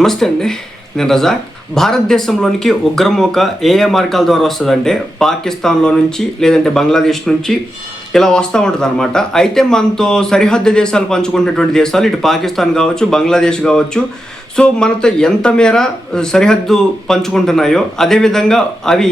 నమస్తే అండి నేను రజాక్. భారతదేశంలోనికి ఉగ్రమూక ఏ ఏ మార్గాల ద్వారా వస్తుందంటే పాకిస్తాన్లో నుంచి లేదంటే బంగ్లాదేశ్ నుంచి ఇలా వస్తూ ఉంటుంది అనమాట అయితే మనతో సరిహద్దు దేశాలు పంచుకున్నటువంటి దేశాలు ఇటు పాకిస్తాన్ కావచ్చు బంగ్లాదేశ్ కావచ్చు. సో మనతో ఎంత మేర సరిహద్దు పంచుకుంటున్నాయో అదేవిధంగా అవి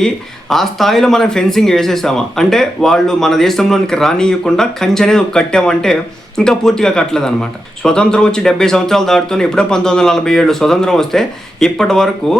ఆ స్థాయిలో మనం ఫెన్సింగ్ వేసేసామా. అంటే వాళ్ళు మన దేశంలోనికి రానియకుండా కంచె అనేది కట్టామంటే ఇంకా పూర్తిగా కట్టలేదన్నమాట. స్వతంత్రం వచ్చి డెబ్బై సంవత్సరాలు దాటుతూనే ఎప్పుడో పంతొమ్మిది వందల నలభై ఏడు స్వతంత్రం వస్తే ఇప్పటి వరకు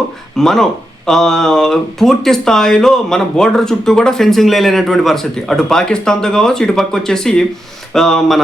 మనం పూర్తి స్థాయిలో మన బోర్డర్ చుట్టూ కూడా ఫెన్సింగ్ లేనటువంటి పరిస్థితి. అటు పాకిస్తాన్తో కావచ్చు ఇటు పక్క వచ్చేసి మన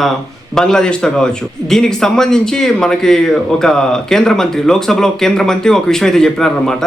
బంగ్లాదేశ్తో కావచ్చు. దీనికి సంబంధించి మనకి ఒక కేంద్ర మంత్రి లోక్సభలో ఒక కేంద్ర మంత్రి ఒక విషయం అయితే చెప్పినారనమాట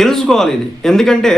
తెలుసుకోవాలి ఇది. ఎందుకంటే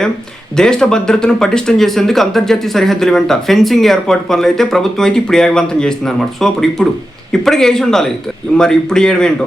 దేశ భద్రతను పటిష్టం చేసేందుకు అంతర్జాతీయ సరిహద్దుల వెంట ఫెన్సింగ్ ఏర్పాటు పనులు అయితే ప్రభుత్వం అయితే ఇప్పుడు వేగవంతం చేస్తుంది అనమాట సోపర్ ఇప్పుడు ఇప్పటికి ఇప్పటికే వేసి ఉండాలి. మరి ఇప్పుడు చేయడం ఏంటో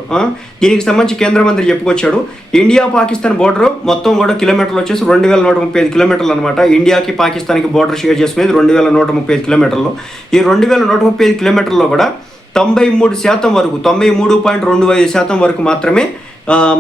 దీనికి సంబంధించి కేంద్ర మంత్రి చెప్పుకొచ్చాడు ఇండియా పాకిస్తాన్ బోర్డర్ మొత్తం కూడా కిలోమీటర్లు వచ్చేసి రెండు వేల నూట ముప్పై ఐదు కిలోమీటర్లు అనమాట ఇండియాకి పాకిస్తాన్కి బోర్డర్ షేర్ చేసుకునేది రెండు వేల నూట ముప్పై ఐదు కిలోమీటర్లు. ఈ రెండు వేల నూట ముప్పై ఐదు కిలోమీటర్లో కూడా తొంభై మూడు శాతం వరకు తొంభై మూడు పాయింట్ రెండు ఐదు శాతం వరకు మాత్రమే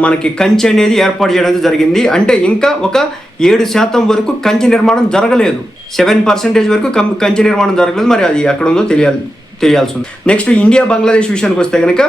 మనకి కంచె అనేది ఏర్పాటు చేయడం జరిగింది. అంటే ఇంకా ఒక ఏడు శాతం వరకు కంచె నిర్మాణం జరగలేదు. సెవెన్ పర్సెంటేజ్ వరకు కంచె నిర్మాణం జరగలేదు. మరి అది ఎక్కడ ఉందో తెలియాలి తెలియాల్సి ఉంది నెక్స్ట్ ఇండియా బంగ్లాదేశ్ విషయానికి వస్తే కనుక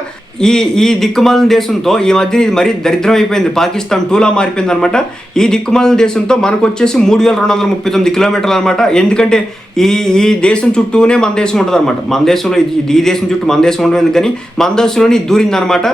ఈ ఈ దిక్కుమాలిన దేశంతో ఈ మధ్య ఇది మరీ దరిద్రం అయిపోయింది. పాకిస్తాన్ టూలా మారిపోయింది అనమాట ఈ దిక్కుమాలిన దేశంతో మనకు వచ్చేసి మూడు వేల రెండు వందల ముప్పై తొమ్మిది కిలోమీటర్లు అనమాట ఎందుకంటే ఈ ఈ దేశం చుట్టూనే మన దేశం ఉంటుంది అనమాట మన దేశంలో ఈ దేశం చుట్టూ మన దేశం ఉండదు. కానీ మన దేశంలోని దూరింది అనమాట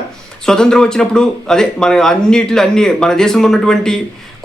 స్వతంత్రం వచ్చినప్పుడు అదే మన అన్నిటిలో అన్ని మన దేశంలో ఉన్నటువంటి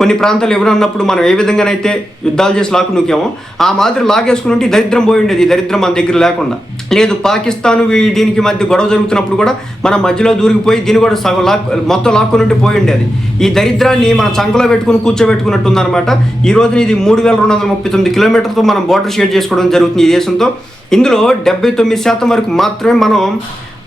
కొన్ని ప్రాంతాలు ఎవరు ఉన్నప్పుడు మనం ఏ విధంగానైతే యుద్ధాలు చేసి లాక్కు నూకామో ఆ మాదిరి లాగేసుకుని ఉంటే ఈ దరిద్రం పోయి ఉండేది. ఈ దరిద్రం మన దగ్గర లేకుండా. లేదు పాకిస్తాన్ దీనికి మధ్య గొడవ జరుగుతున్నప్పుడు కూడా మన మధ్యలో దూరికిపోయి దీన్ని కూడా సగం లాక్ మొత్తం లాక్కుని ఉంటే పోయి ఉండేది. ఈ దరిద్రాన్ని మన చంకలో పెట్టుకుని కూర్చోబెట్టుకున్నట్టు ఉందన్నమాట ఈ రోజున ఇది మూడు వేల రెండు వందల ముప్పై తొమ్మిది కిలోమీటర్తో మనం బోర్డర్ షేర్ చేసుకోవడం జరుగుతుంది ఈ దేశంతో. ఇందులో డెబ్బై తొమ్మిది శాతం వరకు మాత్రమే మనం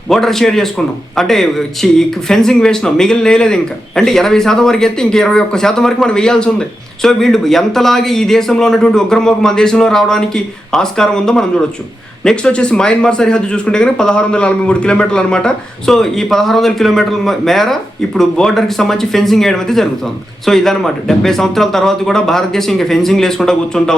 వాటర్ షేర్ చేసుకున్నాం. అంటే చి- ఫెన్సింగ్ వేసినాం. మిగిలిన వేయలేదు ఇంకా. అంటే ఎనభై శాతం వరకు ఎత్తే ఇంకా ఇరవై ఒక్క శాతం వరకు మనం వేయాల్సి ఉంది. సో వీళ్ళు ఎంతలాగే ఈ దేశంలో ఉన్నటువంటి ఉగ్రమోకం మన దేశంలో రావడానికి ఆస్కారం ఉందో మనం చూడొచ్చు. నెక్స్ట్ వచ్చేసి మయన్మార్ సరిహద్దు చూసుకుంటే కనుక పదహారు వందల నలభై మూడు కిలోమీటర్లు అనమాట సో ఈ పదహారు వందల కిలోమీటర్ల మేర ఇప్పుడు బోర్డర్కి సంబంధించి ఫెన్సింగ్ వేయడం అయితే జరుగుతుంది. సో ఇదనమాట డెబ్బై సంవత్సరాల తర్వాత కూడా భారతదేశం ఇంకా ఫెన్సింగ్ లేకుండా కూర్చుంటా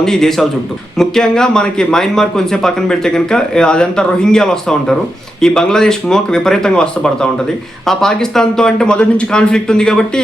ఉంది ఈ దేశాల చుట్టూ. ముఖ్యంగా మనకి మయన్మార్ కొంచెం పక్కన పెడితే కనుక అదంతా రోహింగ్యాలు వస్తూ ఉంటారు. ఈ బంగ్లాదేశ్ మోక విపరీతంగా వస్తపడతా ఉంటుంది. ఆ పాకిస్తాన్తో అంటే మొదటి నుంచి కాన్ఫ్లిక్ట్ ఉంది కాబట్టి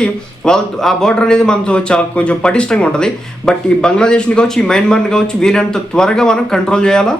వాళ్ళ ఆ బోర్డర్ అనేది మనతో కొంచెం పటిష్టంగా ఉంటుంది. బట్ ఈ బంగ్లాదేశ్ని కావచ్చు ఈ మయన్మార్ని కావచ్చు వీలైనంత త్వరగా మనం కంట్రోల్ చేయాలా?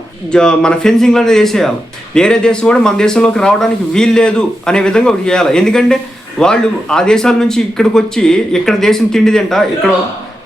మన ఫెన్సింగ్లో అనేది వేసేయాలి వేరే దేశం కూడా మన దేశంలోకి రావడానికి వీలు లేదు అనే విధంగా ఒకటి చేయాలి. ఎందుకంటే వాళ్ళు ఆ దేశాల నుంచి ఇక్కడికి వచ్చి ఇక్కడ దేశం తిండి తింట ఇక్కడ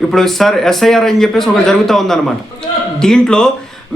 ఇప్పుడు సార్ ఎస్ఐఆర్ అని చెప్పేసి ఒకటి జరుగుతూ ఉందన్నమాట. దీంట్లో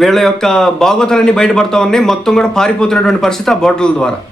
వీళ్ళ యొక్క బాగోతాలన్నీ బయటపడతా ఉన్నాయి. మొత్తం కూడా పారిపోతున్నటువంటి పరిస్థితి ఆ బోర్డర్ల ద్వారా.